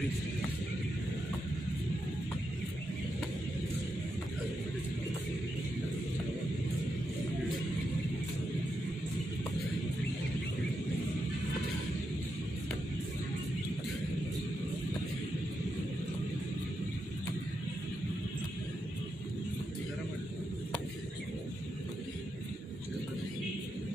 reached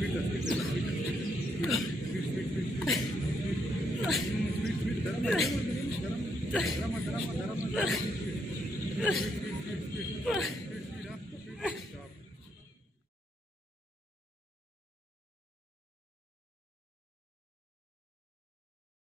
Ha, ha, ha.